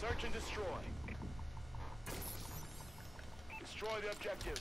Search and destroy. Destroy the objective.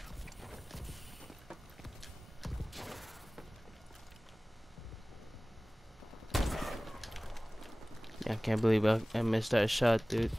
I can't believe I, I missed that shot, dude.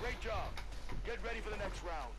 Great job. Get ready for the next round.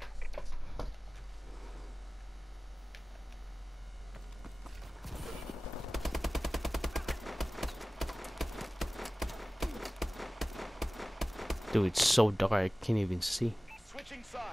Dude, it's so dark, I can't even see. Switching sides.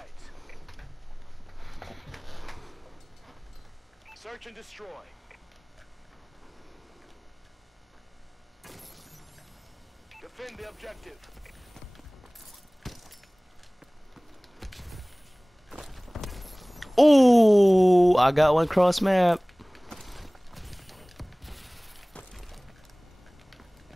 Search and destroy. Defend the objective. Oh, I got one cross map.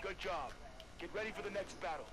Good job. Get ready for the next battle.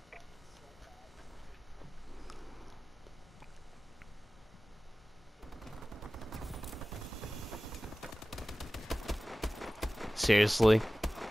Seriously?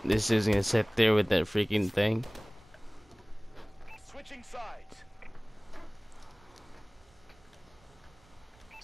This is gonna sit there with that freaking thing? Switching sides.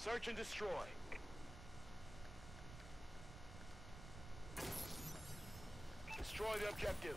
Search and destroy. Destroy the objective.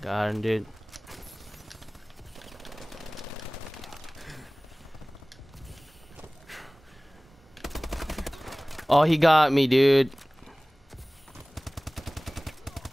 Got him, dude. Oh, he got me, dude.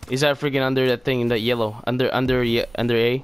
Is that freaking under that thing in that yellow? Under, under, ye- under A?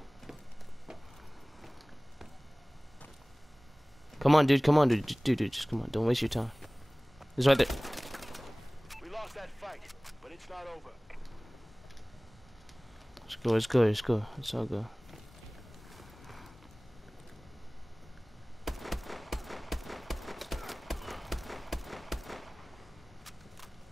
Come on, dude. Come on, dude. Dude, dude, just come on. Don't waste your time. He's right there. We lost that fight, but it's not over. Let's go. Let's go. Let's go. It's all good.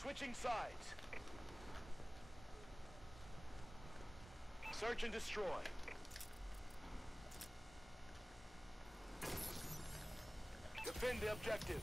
Switching sides. Search and destroy. Defend the objective.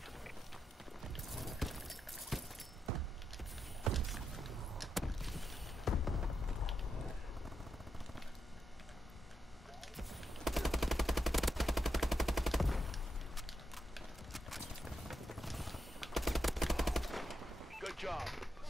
Good job.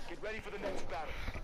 Get ready for the next battle.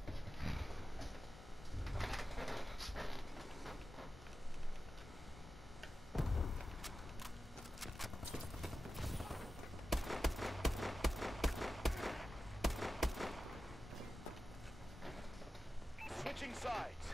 Switching sides.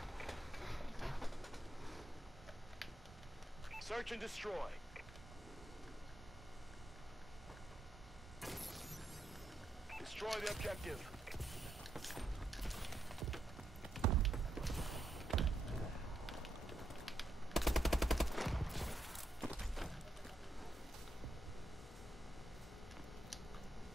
Search and destroy. Destroy the objective.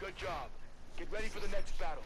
Good job. Get ready for the next battle.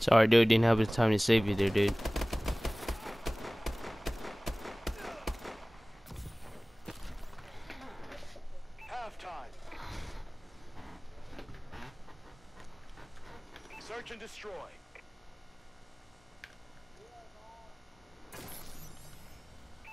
Sorry, dude. Didn't have the time to save you there, dude. Search and destroy.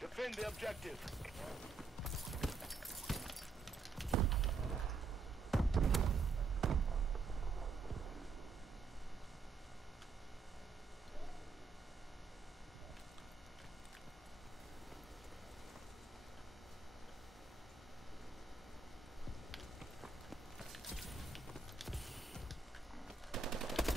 Defend the objective.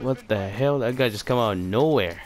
What the hell? That guy just come out of nowhere.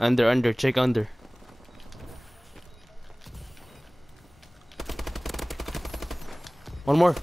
Under, under, check under. One more.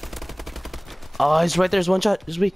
Oh, he's right there. He's one shot. He's weak.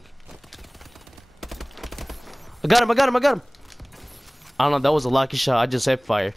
I got him. I got him. I got him. I don't know. That was a lucky shot. I just hit fire.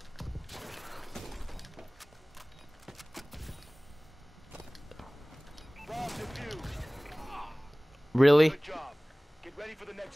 Bomb defused. Really? Good job. Get ready for the next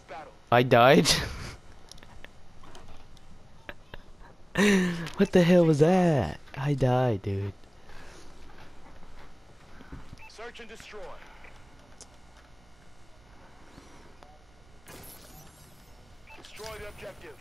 battle. I died. what the hell was that? I died, dude. Search and destroy. Destroy the objective.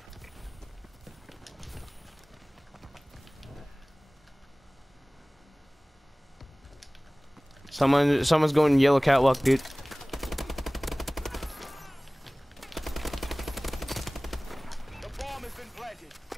Someone, someone's going yellow catwalk, dude.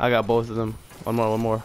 I got both of them. One more, one more.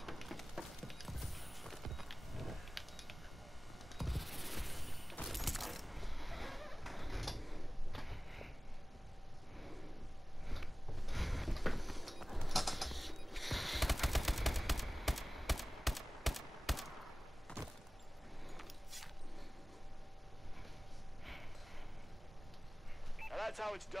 That's how it's done.